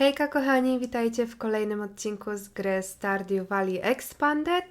Hejka kochani, witajcie w kolejnym odcinku z gry Stardew Valley Expanded.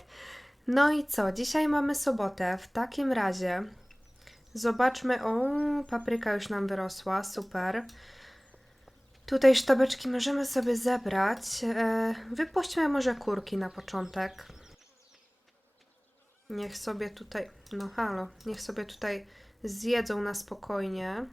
No i co, dzisiaj mamy sobotę, w takim razie zobaczmy, o papryka już nam wyrosła, super. Tutaj sztabeczki możemy sobie zebrać, e, wypuśćmy może kurki na początek. Niech sobie tutaj, no halo, niech sobie tutaj zjedzą na spokojnie.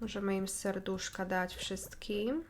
Możemy im serduszka dać wszystkim.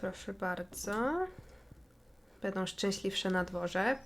Proszę bardzo. Będą szczęśliwsze na dworze.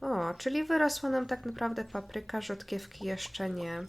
O, czyli wyrosła nam tak naprawdę papryka, rzodkiewki jeszcze nie.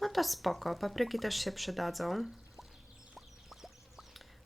No to spoko, papryki też się przydadzą.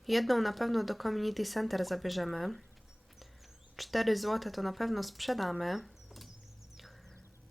Jedną na pewno do Community Center zabierzemy. 4 złote to na pewno sprzedamy.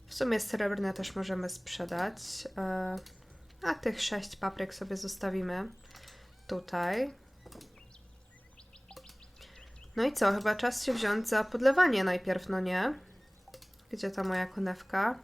W sumie srebrne też możemy sprzedać. E, a tych sześć papryk sobie zostawimy tutaj. No i co? Chyba czas się wziąć za podlewanie najpierw, no nie? Gdzie ta moja konewka?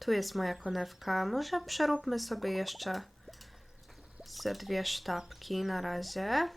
Tu jest moja konewka. Może przeróbmy sobie jeszcze ze dwie sztabki na razie.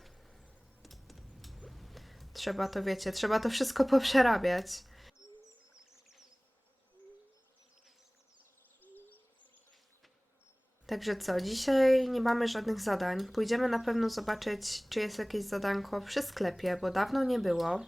Trzeba to, wiecie, trzeba to wszystko poprzerabiać. Także co, dzisiaj nie mamy żadnych zadań. Pójdziemy na pewno zobaczyć, czy jest jakieś zadanko przy sklepie, bo dawno nie było.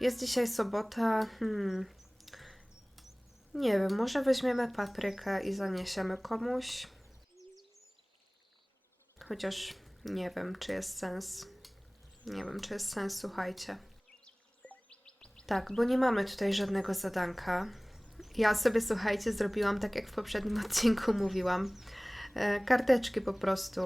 Jest dzisiaj sobota. Hmm. Nie wiem, może weźmiemy paprykę i zaniesiemy komuś. Chociaż nie wiem, czy jest sens. Nie wiem, czy jest sens, słuchajcie. Tak, bo nie mamy tutaj żadnego zadanka. Ja sobie, słuchajcie, zrobiłam tak, jak w poprzednim odcinku mówiłam. E, karteczki po prostu.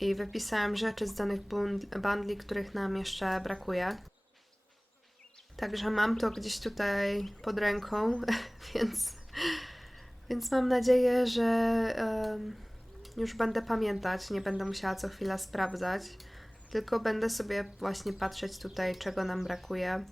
I wypisałam rzeczy z danych bund- bundli, których nam jeszcze brakuje. Także mam to gdzieś tutaj pod ręką, więc, więc mam nadzieję, że em, już będę pamiętać. Nie będę musiała co chwila sprawdzać. Tylko będę sobie właśnie patrzeć tutaj, czego nam brakuje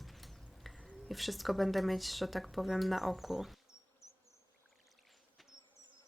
i wszystko będę mieć, że tak powiem, na oku.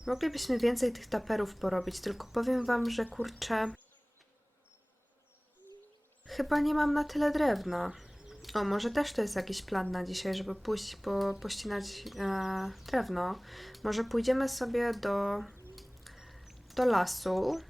Moglibyśmy więcej tych taperów porobić, tylko powiem wam, że kurczę. Chyba nie mam na tyle drewna. O, może też to jest jakiś plan na dzisiaj, żeby pójść po, pościnać e, drewno. Może pójdziemy sobie do, do lasu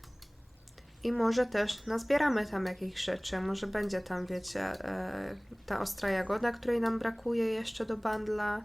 i może też nazbieramy tam jakichś rzeczy. Może będzie tam, wiecie, e, ta ostra jagoda, której nam brakuje jeszcze do bandla.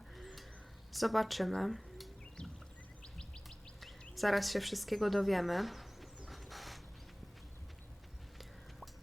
Zobaczymy. Zaraz się wszystkiego dowiemy.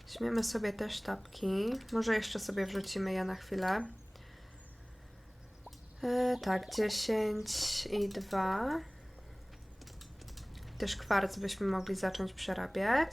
Weźmiemy sobie te sztabki. Może jeszcze sobie wrzucimy je na chwilę. E, tak, 10 i 2. Też kwarc byśmy mogli zacząć przerabiać.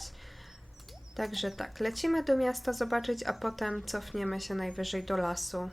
Także tak, lecimy do miasta zobaczyć, a potem cofniemy się najwyżej do lasu.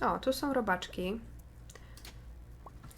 O, tu są robaczki.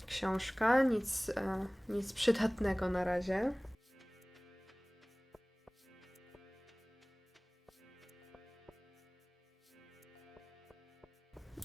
Książka, nic, e, nic przydatnego na razie.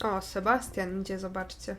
O, Sebastian idzie, zobaczcie.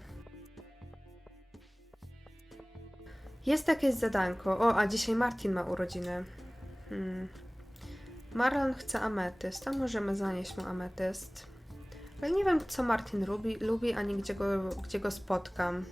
Jest jakieś zadanko. O, a dzisiaj Martin ma urodziny. Hmm. Marlon chce ametyst, a możemy zanieść mu ametyst. Ale nie wiem, co Martin lubi, lubi ani gdzie go, gdzie go spotkam.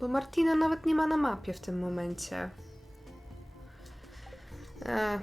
Bo Martina nawet nie ma na mapie w tym momencie. E,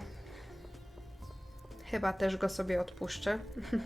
chyba też go sobie odpuszczę.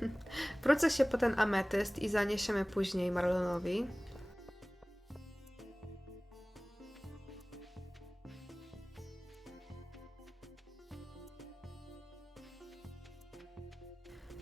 Wrócę się po ten ametyst i zaniesiemy później Marlonowi.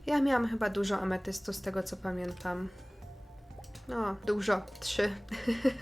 Ja miałam chyba dużo ametystu z tego co pamiętam. No, dużo. Trzy.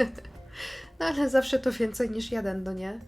no ale zawsze to więcej niż jeden, no nie?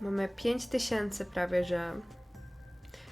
Mamy 5000 prawie, że.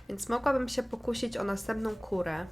Więc mogłabym się pokusić o następną kurę.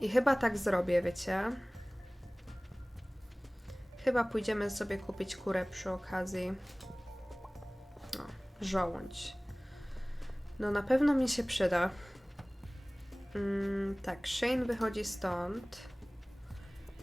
I chyba tak zrobię, wiecie? Chyba pójdziemy sobie kupić kurę przy okazji. Żołądź. No na pewno mi się przyda. Mm, tak, Shane wychodzi stąd.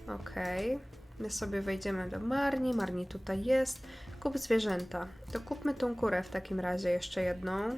Okej. My sobie wejdziemy do Marni. Marni tutaj jest. Kup zwierzęta. To kupmy tą kurę w takim razie, jeszcze jedną.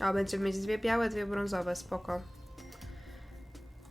A, będziemy mieć dwie białe, dwie brązowe, spoko.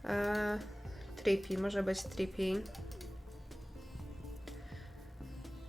Eee, trippy, może być trippy.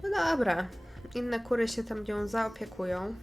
No dobra. Inne kury się tam nią zaopiekują.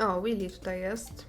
O, Willy tutaj jest.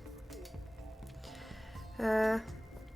E,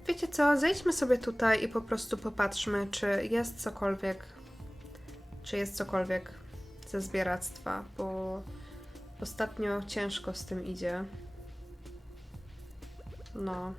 wiecie co? Zejdźmy sobie tutaj i po prostu popatrzmy, czy jest cokolwiek. Czy jest cokolwiek ze zbieractwa, bo ostatnio ciężko z tym idzie. No.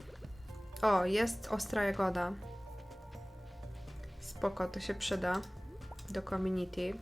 O, jest ostra jagoda. Spoko, to się przyda do community.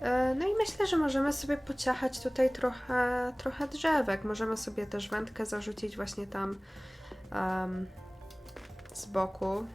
E, No i myślę, że możemy sobie pociachać tutaj trochę, trochę drzewek. Możemy sobie też wędkę zarzucić właśnie tam em, z boku.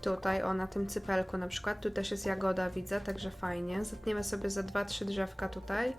Tutaj, o, na tym cypelku na przykład. Tu też jest jagoda, widzę, także fajnie. Zetniemy sobie za 2-3 drzewka tutaj.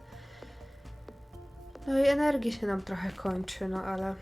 No i energii się nam trochę kończy, no ale...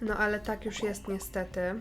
No ale tak już jest niestety.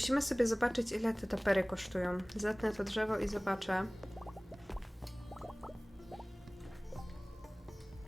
Musimy sobie zobaczyć, ile te topery kosztują. Zetnę to drzewo i zobaczę.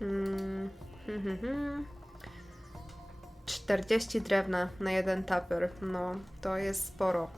Mm, hmm, hmm, hmm. 40 drewna na jeden taper. No, to jest sporo.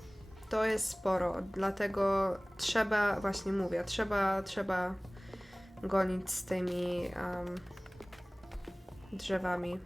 To jest sporo. Dlatego trzeba, właśnie mówię, trzeba, trzeba gonić z tymi em, drzewami.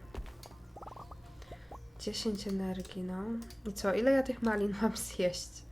10 energii, no. I co, ile ja tych malin mam zjeść?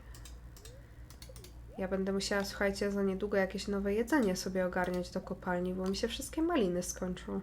Ja będę musiała, słuchajcie, za niedługo jakieś nowe jedzenie sobie ogarniać do kopalni, bo mi się wszystkie maliny skończą.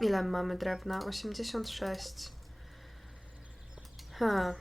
Ile mamy drewna? 86. Ha.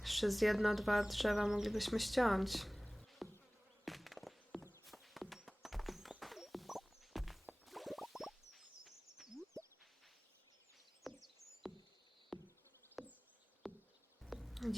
Jeszcze z jedno, dwa drzewa moglibyśmy ściąć.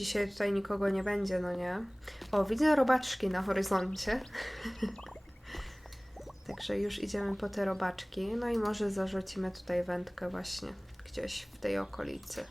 Dzisiaj tutaj nikogo nie będzie, no nie? O, widzę robaczki na horyzoncie. Także już idziemy po te robaczki. No i może zarzucimy tutaj wędkę właśnie gdzieś w tej okolicy.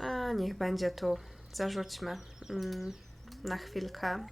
A niech będzie tu. Zarzućmy mm, na chwilkę.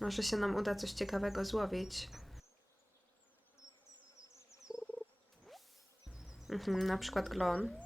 Może się nam uda coś ciekawego złowić. Mhm, na przykład glon.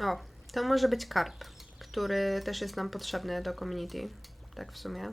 O, to może być karp, który też jest nam potrzebny do community. Tak w sumie.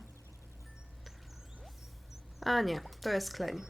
A nie, to jest kleń.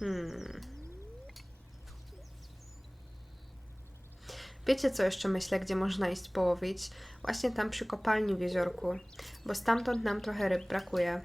Hmm. Wiecie co jeszcze myślę, gdzie można iść połowić? Właśnie tam przy kopalni w jeziorku, bo stamtąd nam trochę ryb brakuje.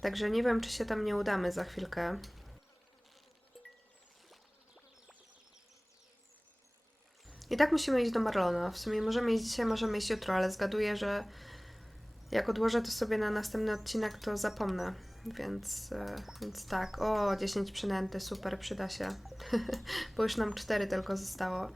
Także nie wiem, czy się tam nie udamy za chwilkę. I tak musimy iść do Marlona. W sumie możemy iść dzisiaj, możemy iść jutro, ale zgaduję, że jak odłożę to sobie na następny odcinek, to zapomnę. Więc, e, więc tak. O, 10 przynęty, super, przyda się. Bo już nam 4 tylko zostało.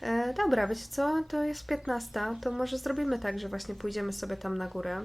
E, dobra, wiecie co? To jest 15. To może zrobimy tak, że właśnie pójdziemy sobie tam na górę.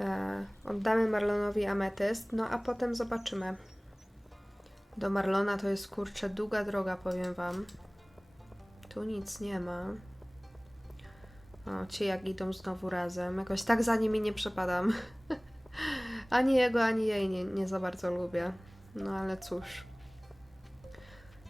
E, oddamy Marlonowi ametyst, no a potem zobaczymy. Do Marlona to jest kurczę długa droga, powiem wam. Tu nic nie ma. O, ci jak idą znowu razem. Jakoś tak za nimi nie przepadam. ani jego, ani jej nie, nie za bardzo lubię. No ale cóż.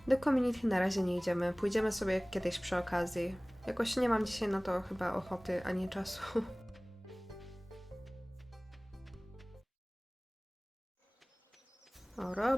Do community na razie nie idziemy. Pójdziemy sobie kiedyś przy okazji. Jakoś nie mam dzisiaj na to chyba ochoty ani czasu.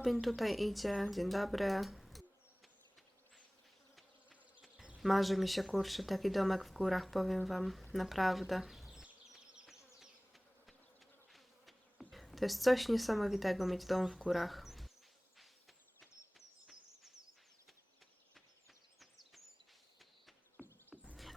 Robin tutaj idzie. Dzień dobry. Marzy mi się kurczę taki domek w górach, powiem wam. Naprawdę. To jest coś niesamowitego mieć dom w górach.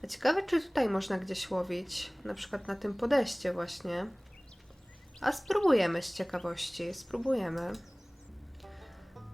A ciekawe, czy tutaj można gdzieś łowić. Na przykład na tym podejście właśnie. A spróbujemy z ciekawości. Spróbujemy.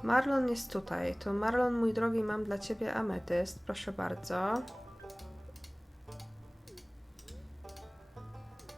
Marlon jest tutaj. To Marlon, mój drogi, mam dla ciebie ametyst. Proszę bardzo.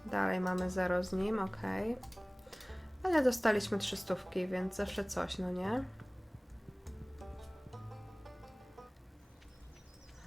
Dalej mamy zero z nim, ok. Ale dostaliśmy trzy stówki, więc zawsze coś, no nie?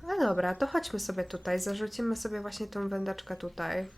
No dobra, to chodźmy sobie tutaj. Zarzucimy sobie właśnie tą wędeczkę tutaj.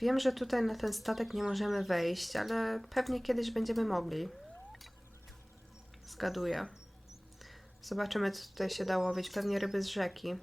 Wiem, że tutaj na ten statek nie możemy wejść, ale pewnie kiedyś będziemy mogli. Zgaduję. Zobaczymy, co tutaj się da łowić. Pewnie ryby z rzeki.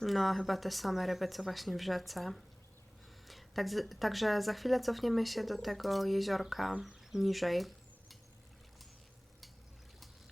No, chyba te same ryby, co właśnie w rzece. Tak, także za chwilę cofniemy się do tego jeziorka niżej.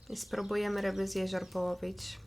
I spróbujemy ryby z jezior połowić.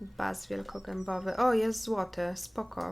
Baz wielkogębowy. O, jest złoty. Spoko.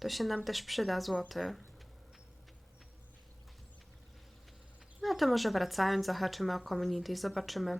To się nam też przyda, złoty. No to może wracając, zahaczymy o community. Zobaczymy.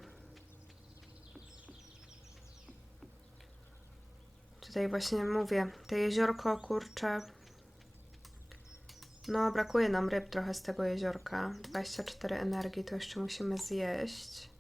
Tutaj właśnie mówię, te jeziorko, kurczę. No, brakuje nam ryb trochę z tego jeziorka. 24 energii to jeszcze musimy zjeść.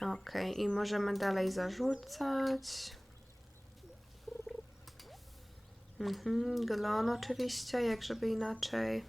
Ok, i możemy dalej zarzucać. Mhm, glon oczywiście, jak żeby inaczej.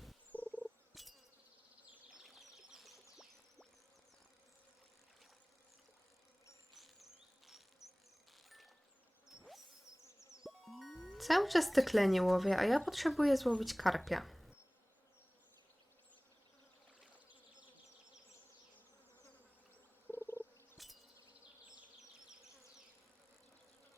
Cały czas te klenie łowię, a ja potrzebuję złowić karpia.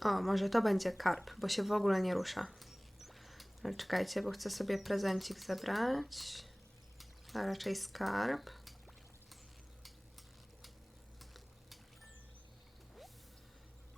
O, może to będzie karp, bo się w ogóle nie rusza. Ale czekajcie, bo chcę sobie prezencik zebrać. A raczej skarb.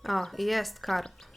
O, jest karp.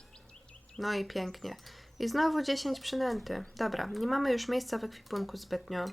No i pięknie. I znowu 10 przynęty. Dobra, nie mamy już miejsca w ekwipunku zbytnio.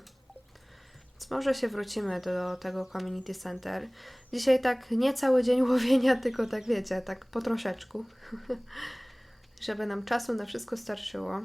Więc może się wrócimy do tego community center. Dzisiaj tak nie cały dzień łowienia, tylko tak wiecie, tak po troszeczku. Żeby nam czasu na wszystko starczyło.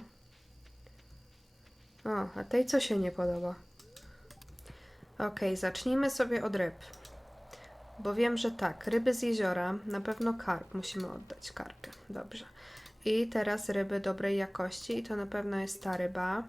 O, a tej co się nie podoba? Okej, zacznijmy sobie od ryb. Bo wiem, że tak, ryby z jeziora, na pewno karp, musimy oddać karpę. Dobrze. I teraz ryby dobrej jakości i to na pewno jest ta ryba.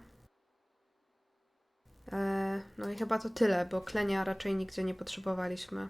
E, no i chyba to tyle, bo klenia raczej nigdzie nie potrzebowaliśmy.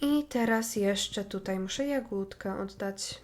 I teraz jeszcze tutaj muszę jagódkę oddać.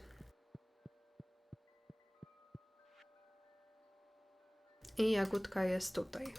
I jagódka jest tutaj.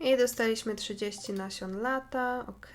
I dostaliśmy 30 nasion lata, ok.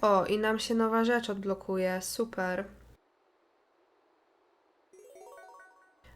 O, i nam się nowa rzecz odblokuje, super.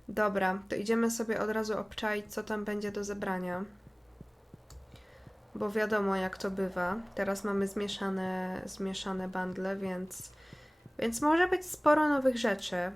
Dobra, to idziemy sobie od razu obczaić, co tam będzie do zebrania. Bo wiadomo, jak to bywa. Teraz mamy zmieszane, zmieszane bundle, więc, więc może być sporo nowych rzeczy.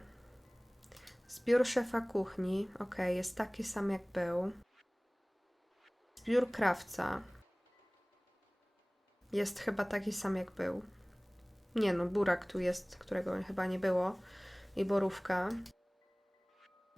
Zbiór szefa kuchni, ok, jest taki sam jak był. Zbiór krawca. Jest chyba taki sam jak był. Nie no, burak tu jest, którego chyba nie było. I borówka.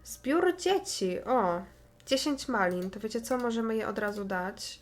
Zbiór dzieci. O, 10 malin. To wiecie co? Możemy je od razu dać.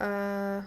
Eee,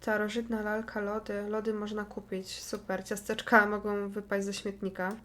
starożytna lalka, lody. Lody można kupić. Super. Ciasteczka mogą wypaść ze śmietnika.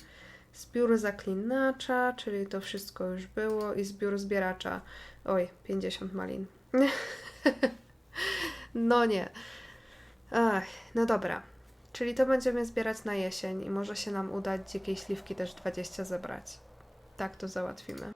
Zbiór zaklinacza, czyli to wszystko już było. I zbiór zbieracza. Oj, 50 malin. no nie. Ach, no dobra. Czyli to będziemy zbierać na jesień i może się nam udać dzikiej śliwki też 20 zebrać. Tak to załatwimy.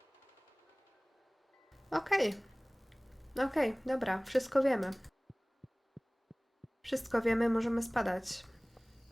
Okej. Okej, dobra, wszystko wiemy. Wszystko wiemy, możemy spadać.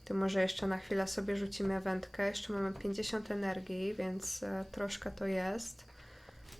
Tu może jeszcze na chwilę sobie rzucimy wędkę. Jeszcze mamy 50 energii, więc e, troszkę to jest.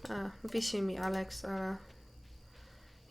A, wisi mi Alex, ale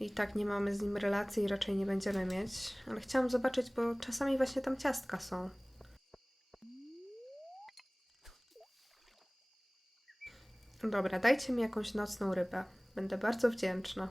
i tak nie mamy z nim relacji i raczej nie będziemy mieć, ale chciałam zobaczyć, bo czasami właśnie tam ciastka są. Dobra, dajcie mi jakąś nocną rybę. Będę bardzo wdzięczna.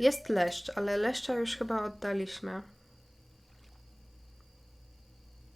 Jest leszcz, ale leszcza już chyba oddaliśmy.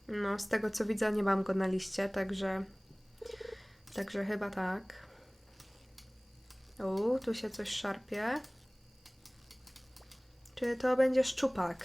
No, z tego co widzę, nie mam go na liście, także. Także chyba tak. U, tu się coś szarpie. Czy to będzie szczupak?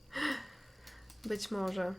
Być może.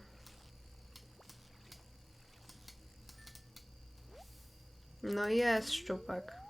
No jest szczupak.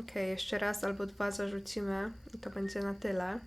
Okej, jeszcze raz albo dwa zarzucimy i to będzie na tyle.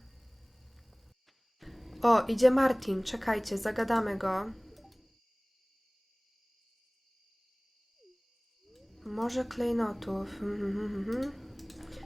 O, idzie Martin, czekajcie, zagadamy go. Może klejnotów.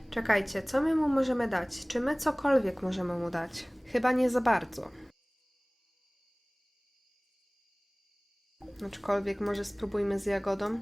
Czekajcie, co my mu możemy dać? Czy my cokolwiek możemy mu dać? Chyba nie za bardzo. Aczkolwiek może spróbujmy z jagodą.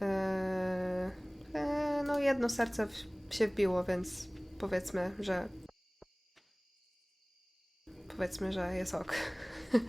Eee, eee, no jedno serce w- się wbiło, więc powiedzmy, że powiedzmy, że jest ok.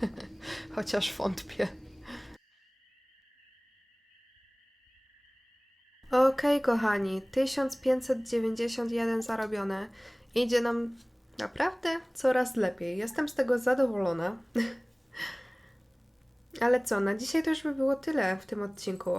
Chociaż wątpię. Okej, kochani, 1591 zarobione. Idzie nam naprawdę coraz lepiej. Jestem z tego zadowolona. Ale co, na dzisiaj to już by było tyle w tym odcinku.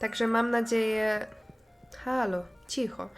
Także mam nadzieję. Halo, cicho.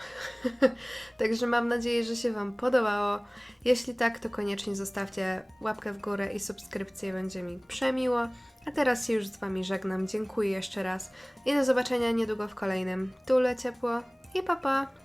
Także mam nadzieję, że się Wam podobało. Jeśli tak, to koniecznie zostawcie łapkę w górę i subskrypcję, będzie mi przemiło. A teraz się już z Wami żegnam. Dziękuję jeszcze raz i do zobaczenia niedługo w kolejnym. Tule ciepło i papa! Pa.